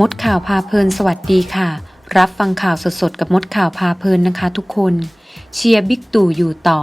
มดข่าวพาเพลินสวัสดีค่ะ รับฟังข่าวสดๆ กับมดข่าวพาเพลินนะคะทุกคน เชียร์บิ๊กตู่อยู่ต่อ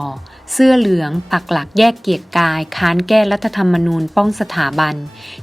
เสื้อเหลืองปักหลักแยกเกียรติกาย ค้านแก้รัฐธรรมนูญป้องสถาบัน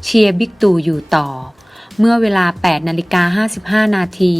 เชียร์บิ๊กตู่อยู่ต่อ เมื่อเวลา 8 นาฬิกา 55 นาที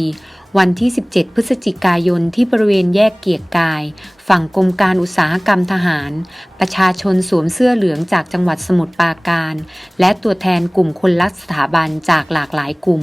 วันที่ 17 พฤศจิกายนที่บริเวณแยกเกียรกาย ฝั่งกรมการอุตสาหกรรมทหาร ประชาชนสวมเสื้อเหลืองจากจังหวัดสมุทรปราการ และตัวแทนกลุ่มคนรักสถาบันจากหลากหลายกลุ่ม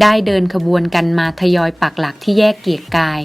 ได้เดินขบวนกันมาทยอยปักหลักที่แยกเกียรกาย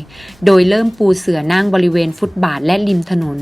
โดยเริ่มปูเสือนั่งบริเวณฟุตบาทและริมถนน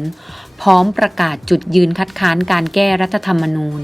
ร้อมประกาศจุดยืนคัดค้านการแก้รัฐธรรมนูญ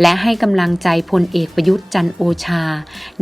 และให้กำลังใจพลเอกประยุทธ์จันโอชา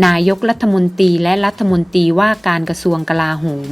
นายกรัฐมนตรีและรัฐมนตรีว่าการกระทรวงกลาโหม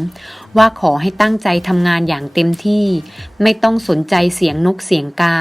ว่าขอให้ตั้งใจทำงานอย่างเต็มที่ ไม่ต้องสนใจเสียงนกเสียงกา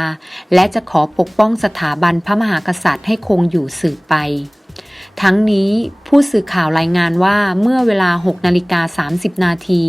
และจะขอปกป้องสถาบันพระมหากษัตริย์ให้คงอยู่สืบไปทั้งนี้ผู้สื่อข่าวรายงานว่าเมื่อเวลา 6 นาฬิกา 30 นาที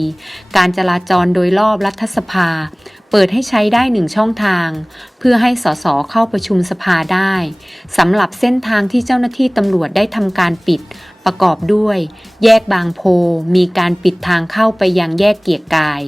การจราจรโดยรอบรัฐสภา เปิดให้ใช้ได้หนึ่งช่องทางเพื่อให้สสเข้าประชุมสภาได้สำหรับเส้นทางที่เจ้าหน้าที่ตำรวจได้ทำการปิด ประกอบด้วย แยกบางโพ มีการปิดทางเข้าไปยังแยกเกียรกาย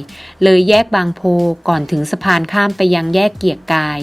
เลยแยกบางโพก่อนถึงสะพานข้ามไปยังแยกเกียรกาย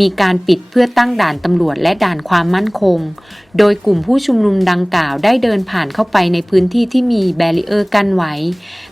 มีการปิดเพื่อตั้งด่านตำรวจและด่านความมั่นคง โดยกลุ่มผู้ชุมนุมดังกล่าวได้เดินผ่านเข้าไปในพื้นที่ที่มีแบรีเออร์กั้นไว้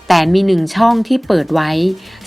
แต่มีหนึ่งช่องที่เปิดไว้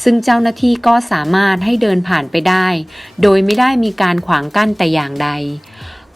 ซึ่งเจ้าหน้าที่ก็สามารถให้เดินผ่านไปได้โดยไม่ได้มีการขวางกั้นแต่อย่างใด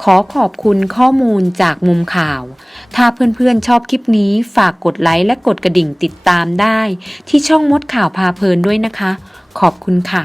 ขอขอบคุณข้อมูลจากมุมข่าว ถ้าเพื่อนๆชอบคลิปนี้ฝากกดไลค์และกดกระดิ่งติดตามได้ ที่ช่องมดข่าวพาเพลินด้วยนะคะ ขอบคุณค่ะ